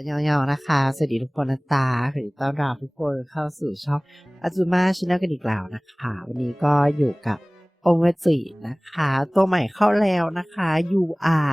อันยองๆนะคะ สวัสดีทุกคนนะตาขอต้อนรับทุกคนเข้าสู่ช่องอาจูมาชินากันอีกแล้วนะคะ วันนี้ก็อยู่กับองเวจินะคะ ตัวใหม่เข้าแล้วนะคะ UR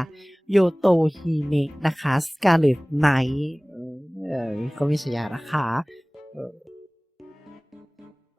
โยโตฮิเนะนะคะ Scarlet Knight เออก็มีฉายานะคะ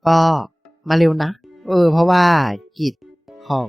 ก็มาเร็วนะ เออ เพราะว่ากิจของ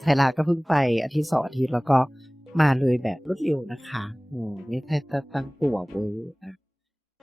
ไทยรัฐก็เพิ่งไปอาทิตย์สองอาทิตย์แล้วก็ มาเลยแบบรวดเร็วนะคะโอ้ไม่ใช่ตั้งตัวเวอร์นะ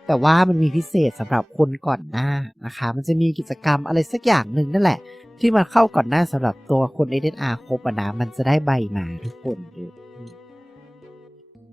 แต่ว่ามันมีพิเศษสำหรับคนก่อนหน้านะคะ มันจะมีกิจกรรมอะไรสักอย่างหนึ่งนั่นแหละ ที่มันเข้าก่อนหน้าสำหรับตัวคนเอเดนอาครบอะนะมันจะได้ใบมาทุกคนดู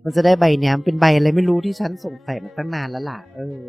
มันจะได้ใบเนี้ยมันเป็นใบอะไรไม่รู้ที่ฉันสงสัยมาตั้งนานแล้วล่ะ เออ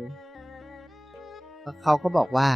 เขาก็บอกว่า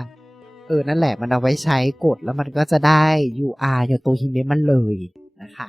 เออนั่นแหละมันเอาไว้ใช้กดแล้วมันก็จะได้ UR อยู่ตัวฮิเมมันเลยนะคะ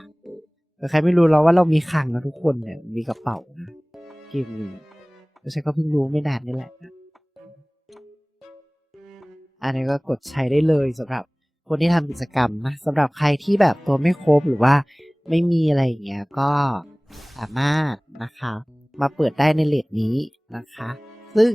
ใครไม่รู้เราว่าเรามีคลังนะทุกคนเนี่ยมีกระเป๋านะเกมนี้แล้วฉันก็เพิ่งรู้ไม่นานนี่แหละ อันนี้ก็กดใช้ได้เลยสำหรับคนที่ทำกิจกรรมนะสำหรับใครที่แบบตัวไม่ครบหรือว่าไม่มีอะไรอย่างเงี้ยก็สามารถนะคะ มาเปิดได้ในเลทนี้นะคะ ซึ่ง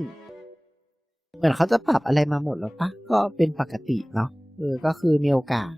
เหมือนเขาจะปรับอะไรมาหมดแล้วปะก็เป็นปกติเนาะเออก็คือมีโอกาส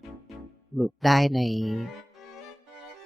หลุดได้ใน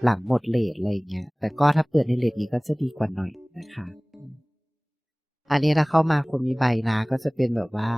หลังหมดเลทอะไรอย่างเงี้ย แต่ก็ถ้าเปิดในเลทนี้ก็จะดีกว่าหน่อยนะคะ อันนี้ถ้าเข้ามาคนมีใบนะก็จะเป็นแบบว่า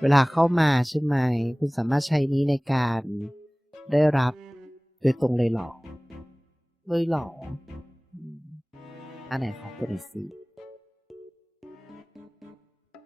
เวลาเข้ามาใช่ไหมคุณสามารถใช้นี้ในการได้รับโดยตรงเลยหรอเลยหรออืมอันไหนของคนอีกสิ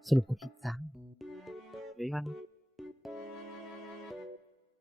สรุปก็ผิดจังเฮ้ยมัน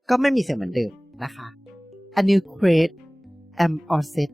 ก็ไม่มีเสียงเหมือนเดิมนะคะ a new crate am all set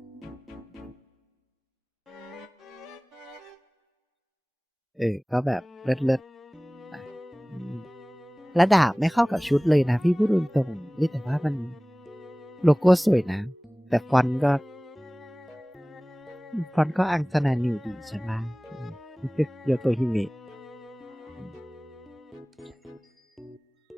เออ ก็แบบเลิศเลิศๆนะอืมและดาบไม่เข้ากับชุดเลยนะ พี่พูดตรงๆนี่แต่ว่ามันโลโก้สวยนะ แต่ฟอนต์ก็ ฟอนต์ก็อังสนานิวดีใช่ไหมอืมโยโตฮิเมะ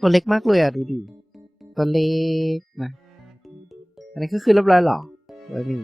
ตัวเล็กมากเลยอะ ดูดิ ตัวเล็กนะอั นนี้ก็คือเรียบร้อยหรอแล้วนี่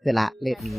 เสร็จละเลดนี้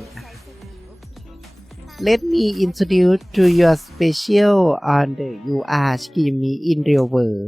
Let me introduce to your special on the UR scheme in real world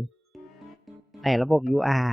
ในระบบ UR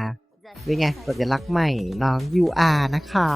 เป็นไงสัญลักษณ์ใหม่น้อง UR นะคะ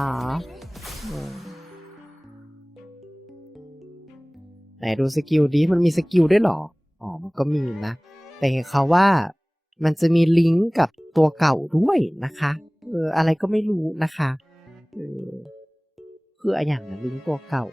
ไหนดูสกิลดีมันมีสกิลด้วยหรอ อ๋อ มันก็มีนะ แต่เห็นเขาว่ามันจะมีลิงก์กับ ตัวเก่าด้วยนะคะเอออะไรก็ไม่รู้นะคะเออคือออย่างนะลิงก์ตัวเก่า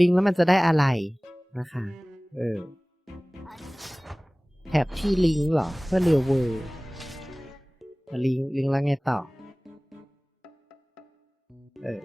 ลิงก์แล้วมันจะได้อะไรนะคะเออแถบที่ลิงก์เหรอเพื่อเรียวเวอร์ลิงก์ลิงก์แล้วไงต่อเออ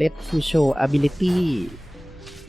let to show ability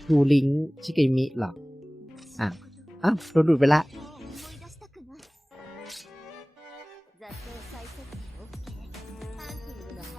to link ชิเกมิเหรออะอ้าวโดนดูดไปละ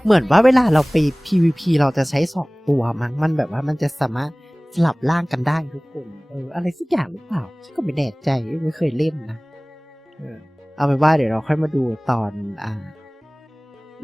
เหมือนว่าเวลาเราไป PVP เราจะใช้สองตัวมั้งมันแบบว่ามันจะสามารถสลับร่างกันได้ทุกคนเอออะไรสักอย่างหรือเปล่าฉันก็ไม่แน่ใจไม่เคยเล่นนะเออเอาเป็นว่าเดี๋ยวเราค่อยมาดูตอนอ่า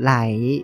ไลท์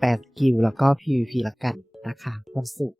แปดกิลแล้วก็ PVP ละกันนะคะวันศุกร์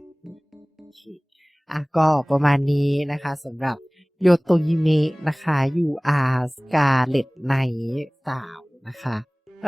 อะก็ประมาณนี้นะคะสำหรับโยโตยิเมะนะคะ UR Scarlet Knight สาวนะคะ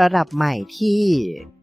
ระดับใหม่ที่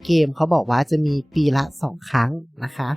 เกมเขาบอกว่าจะมีปีละสองครั้งนะคะ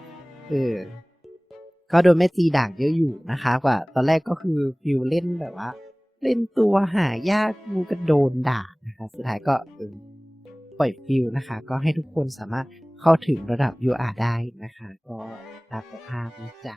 เออก็โดนแม่จีด่างเยอะอยู่นะคะกว่า ตอนแรกก็คือฟิวเล่นแบบว่า เล่นตัวหายากมูก็โดนด่านะคะสุดท้ายก็เออปล่อยฟิวนะคะ ก็ให้ทุกคนสามารถเข้าถึงระดับ UR ได้นะคะ ก็ตามสภาพนะจ๊ะ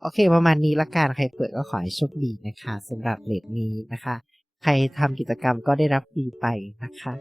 โอเค ประมาณนี้ละกันใครเปิดก็ขอให้โชคดีนะคะสำหรับเลทนี้นะคะ ใครทำกิจกรรมก็ได้รับฟรีไปนะคะ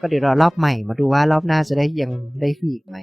ก็เดี๋ยวรอรอบใหม่มาดูว่ารอบหน้าจะได้ยังได้ฟีอีกไหม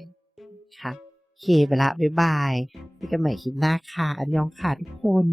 ค่ะโอเคไปละบ๊ายบายเจอกันใหม่คลิปหน้าค่ะ อันยองค่ะทุกคน